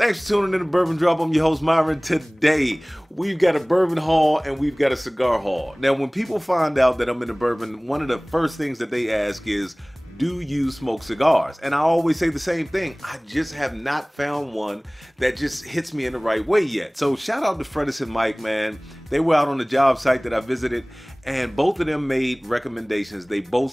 Thanks for tuning in to Bourbon Drop. I'm your host, Myron. Today, we've got a bourbon haul and we've got a cigar haul. Now, when people find out that I'm in a bourbon, one of the first things that they ask is, do you smoke cigars? And I always say the same thing. I just have not found one that just hits me in the right way yet. So shout out to Fredis and Mike, man. They were out on the job site that I visited, and both of them made recommendations. They both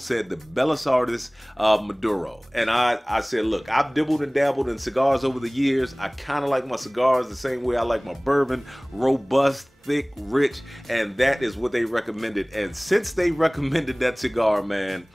said the Bellas Artis uh, Maduro. And I, I said, look, I've dibbled and dabbled in cigars over the years. I kind of like my cigars the same way I like my bourbon, robust, thick, rich, and that is what they recommended. And since they recommended that cigar, man,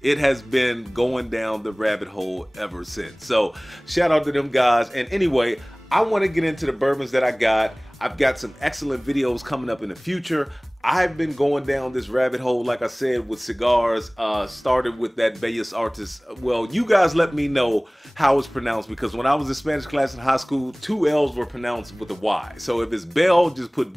it has been going down the rabbit hole ever since. So shout out to them guys. And anyway, I want to get into the bourbons that I got. I've got some excellent videos coming up in the future. I've been going down this rabbit hole, like I said, with cigars. Uh, started with that Bellas Artis. Well, you guys let me know how it's pronounced because when I was in Spanish class in high school, two L's were pronounced with a Y. So if it's Bell, just put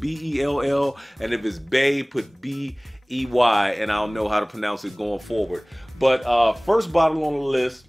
B E L L, and if it's Bay, put B E Y, and I'll know how to pronounce it going forward. But uh, first bottle on the list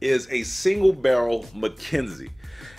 is a single barrel Mackenzie.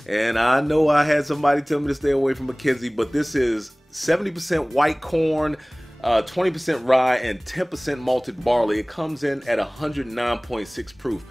And I know I had somebody tell me to stay away from Mackenzie, but this is 70% white corn, 20% uh, rye, and 10% malted barley. It comes in at 109.6 proof.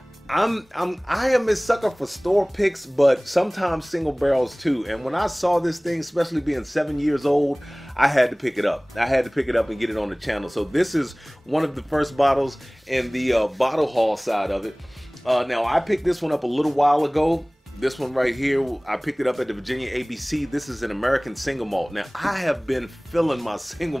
I'm I'm I am a sucker for store picks, but sometimes single barrels too. And when I saw this thing, especially being seven years old, I had to pick it up. I had to pick it up and get it on the channel. So this is one of the first bottles in the uh, bottle haul side of it. Uh, now I picked this one up a little while ago this one right here, I picked it up at the Virginia ABC. This is an American single malt. Now, I have been filling my single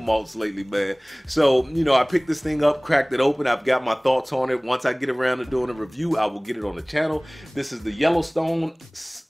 malts lately, man. So, you know, I picked this thing up, cracked it open. I've got my thoughts on it. Once I get around to doing a review, I will get it on the channel. This is the Yellowstone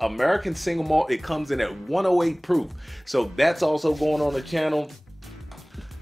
American single malt. It comes in at 108 proof. So that's also going on the channel.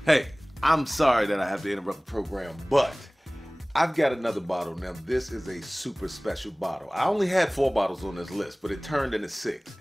Hey, I'm sorry that I have to interrupt the program, but I've got another bottle now. This is a super special bottle. I only had four bottles on this list, but it turned into six.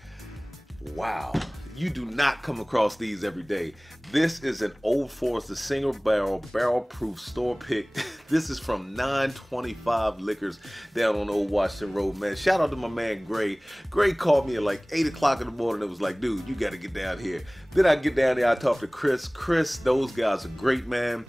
Wow. You do not come across these every day. This is an Old Forester single barrel, barrel proof store pick. This is from 925 Liquors down on Old Washington Road, man. Shout out to my man Gray. Gray called me at like 8 o'clock in the morning and was like, dude, you got to get down here. Then I get down there, I talk to Chris. Chris, those guys are great, man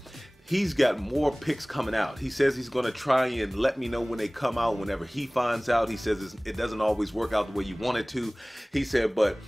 he's got more picks coming out. He says he's going to try and let me know when they come out whenever he finds out. He says it doesn't always work out the way you want it to. He said, but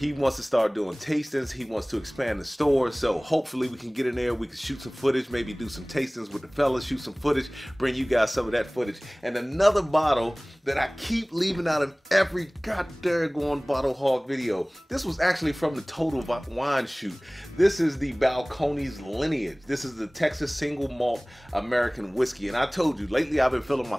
he wants to start doing tastings. He wants to expand the store. So hopefully we can get in there. We can shoot some footage, maybe do some tastings with the fellas, shoot some footage, bring you guys some of that footage. And another bottle that I keep leaving out of every goddamn bottle haul video. This was actually from the Total Wine shoot. This is the Balcones Lineage. This is the Texas Single Malt American Whiskey. And I told you, lately I've been filling my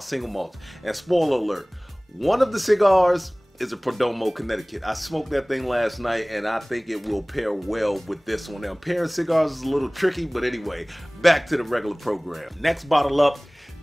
single malts. And spoiler alert, one of the cigars is a Perdomo, Connecticut. I smoked that thing last night and I think it will pair well with this one. Now, pairing cigars is a little tricky, but anyway, back to the regular program. Next bottle up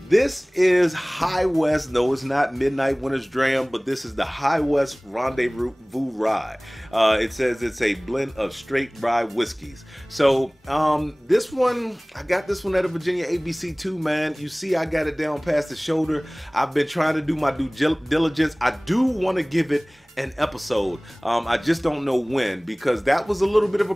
this is High West. No, it's not Midnight Winter's Dram, but this is the High West Rendezvous Rye. Uh, it says it's a blend of straight rye whiskeys. So um, this one, I got this one at a Virginia ABC too, man. You see, I got it down past the shoulder. I've been trying to do my due diligence. I do want to give it an episode. Um, I just don't know when because that was a little bit of a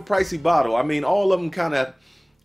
pricey bottle. I mean, all of them kind of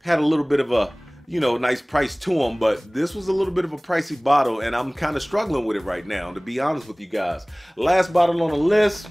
had a little bit of a you know, nice price to them, but this was a little bit of a pricey bottle, and I'm kind of struggling with it right now, to be honest with you guys. Last bottle on the list,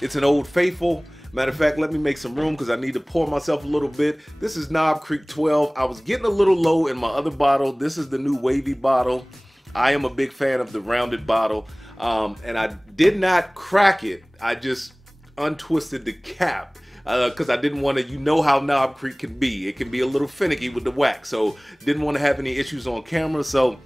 it's an Old Faithful. Matter of fact, let me make some room because I need to pour myself a little bit. This is Knob Creek 12. I was getting a little low in my other bottle. This is the new wavy bottle. I am a big fan of the rounded bottle. Um, and I did not crack it. I just untwisted the cap because uh, I didn't want to. You know how Knob Creek can be. It can be a little finicky with the wax. So didn't want to have any issues on camera. So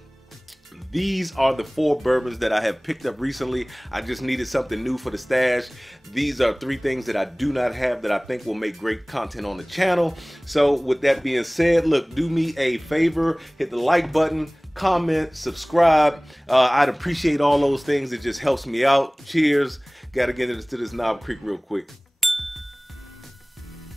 these are the four bourbons that I have picked up recently. I just needed something new for the stash. These are three things that I do not have that I think will make great content on the channel. So with that being said, look, do me a favor, hit the like button, comment, subscribe. Uh, I'd appreciate all those things. It just helps me out. Cheers. Got to get into this Knob Creek real quick.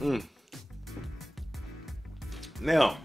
Mm. Now,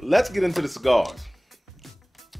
let's get into the cigars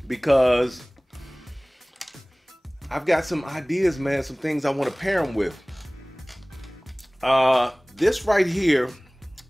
because I've got some ideas, man, some things I want to pair them with. Uh, this right here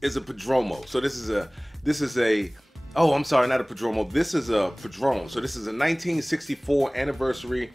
is a Perdomo. So this is a this is a oh I'm sorry not a Perdomo. This is a Padron. So this is a 1964 anniversary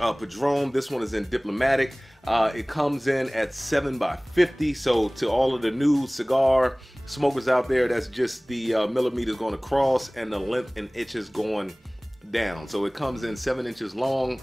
uh, Padron. This one is in diplomatic. Uh, it comes in at 7 by 50 So to all of the new cigar smokers out there, that's just the uh, millimeters going across and the length and inches going down. So it comes in 7 inches long,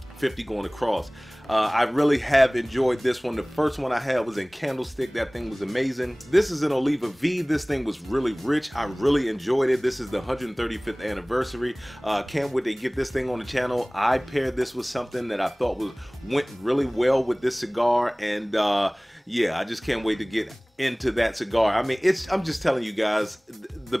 50 going across. Uh, I really have enjoyed this one. The first one I had was in Candlestick. That thing was amazing. This is an Oliva V. This thing was really rich. I really enjoyed it. This is the 135th anniversary. Uh, can't wait to get this thing on the channel. I paired this with something that I thought was went really well with this cigar. And uh, yeah, I just can't wait to get into that cigar. I mean, it's I'm just telling you guys, the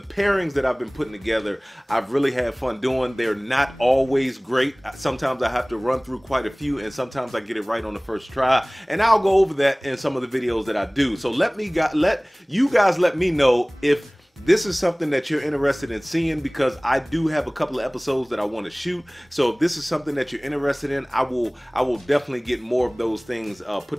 pairings that I've been putting together, I've really had fun doing. They're not always great. Sometimes I have to run through quite a few and sometimes I get it right on the first try. And I'll go over that in some of the videos that I do. So let me let you guys let me know if this is something that you're interested in seeing because I do have a couple of episodes that I want to shoot. So if this is something that you're interested in, I will I will definitely get more of those things uh, put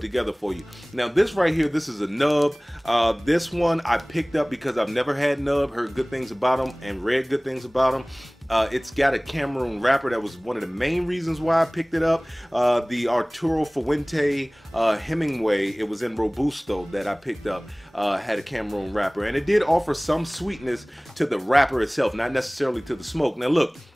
together for you. Now this right here, this is a nub. Uh, this one I picked up because I've never had nub, heard good things about them and read good things about them. Uh, it's got a Cameroon wrapper. That was one of the main reasons why I picked it up. Uh, the Arturo Fuente uh, Hemingway, it was in Robusto that I picked up, uh, had a Cameroon wrapper. And it did offer some sweetness to the wrapper itself, not necessarily to the smoke. Now look,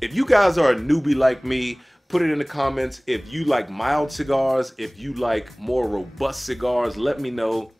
if you guys are a newbie like me, put it in the comments. If you like mild cigars, if you like more robust cigars, let me know.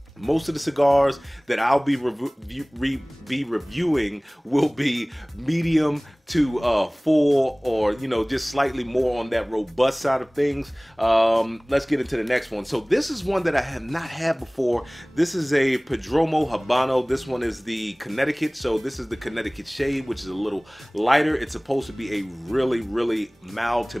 Most of the cigars that I'll be re be reviewing will be medium to uh, full or you know just slightly more on that robust side of things. Um, let's get into the next one. So this is one that I have not had before. This is a Perdomo Habano. This one is the Connecticut. So this is the Connecticut shade, which is a little lighter. It's supposed to be a really, really mild to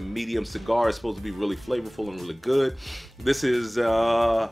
medium cigar. It's supposed to be really flavorful and really good. This is uh,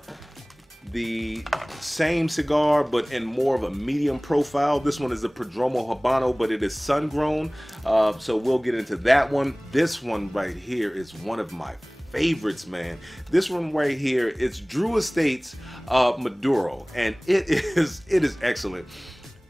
the same cigar but in more of a medium profile. This one is a Perdomo Habano but it is sun grown uh, so we'll get into that one. This one right here is one of my favorites man. This one right here it's Drew Estates uh, Maduro and it is it is excellent.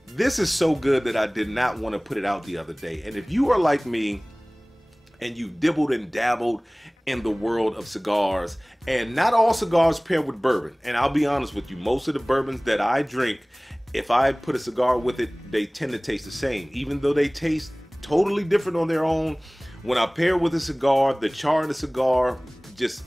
This is so good that I did not want to put it out the other day. And if you are like me and you've dibbled and dabbled in the world of cigars. And not all cigars pair with bourbon. And I'll be honest with you, most of the bourbons that I drink, if I put a cigar with it, they tend to taste the same. Even though they taste totally different on their own, when I pair with a cigar, the char in the cigar just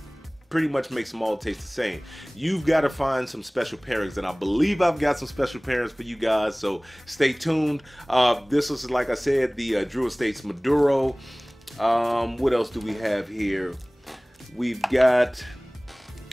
pretty much makes them all taste the same. You've got to find some special pairings, and I believe I've got some special pairings for you guys, so stay tuned. Uh, this was, like I said, the uh, Drew Estates Maduro. Um, what else do we have here? We've got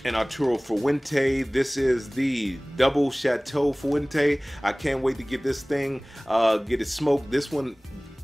an Arturo Fuente. This is the double Chateau Fuente. I can't wait to get this thing, uh, get it smoked. This one,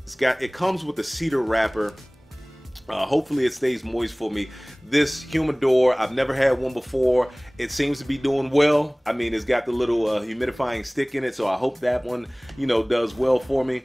it's got, it comes with a cedar wrapper. Uh, hopefully it stays moist for me. This humidor, I've never had one before. It seems to be doing well. I mean, it's got the little uh, humidifying stick in it, so I hope that one, you know, does well for me.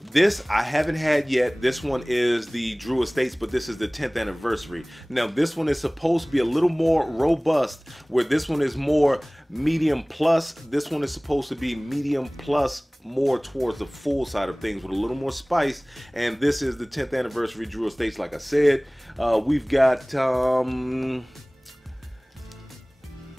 This I haven't had yet. This one is the Drew Estates, but this is the 10th anniversary. Now, this one is supposed to be a little more robust, where this one is more medium plus. This one is supposed to be medium plus more towards the full side of things with a little more spice. And this is the 10th anniversary Drew Estates, like I said. Uh, we've got... Um,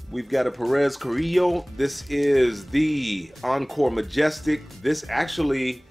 We've got a Perez Carrillo. This is the Encore Majestic. This actually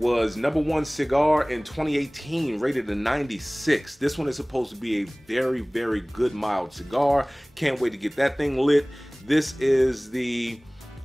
was number one cigar in 2018, rated a 96. This one is supposed to be a very, very good mild cigar. Can't wait to get that thing lit. This is the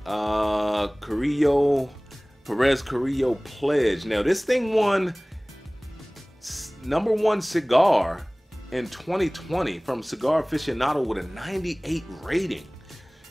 uh, Carrillo, Perez Carrillo Pledge. Now, this thing won number one cigar in 2020 from Cigar Aficionado with a 98 rating.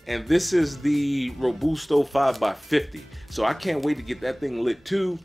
And this is the Robusto 5x50. So I can't wait to get that thing lit too.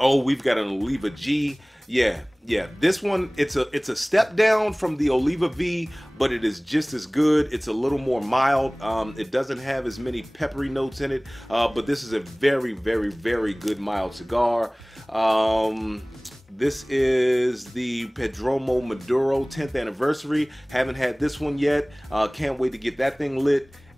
Oh, we've got an Oliva G. Yeah, yeah. This one, it's a it's a step down from the Oliva V, but it is just as good. It's a little more mild. Um, it doesn't have as many peppery notes in it, uh, but this is a very, very, very good mild cigar. Um, This is the Perdomo Maduro 10th anniversary. Haven't had this one yet. Uh, can't wait to get that thing lit.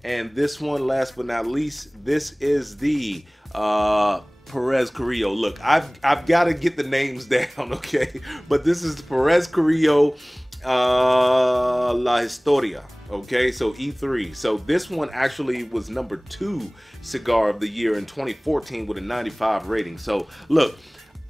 And this one, last but not least, this is the uh, Perez Carrillo. Look, I've I've got to get the names down, okay? But this is Perez Carrillo uh, La Historia. Okay, so E3. So this one actually was number two cigar of the year in 2014 with a 95 rating. So look,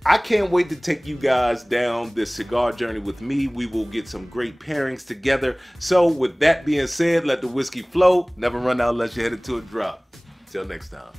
I can't wait to take you guys down this cigar journey with me. We will get some great pairings together. So with that being said, let the whiskey flow. Never run out unless you're headed to a drop. Till next time.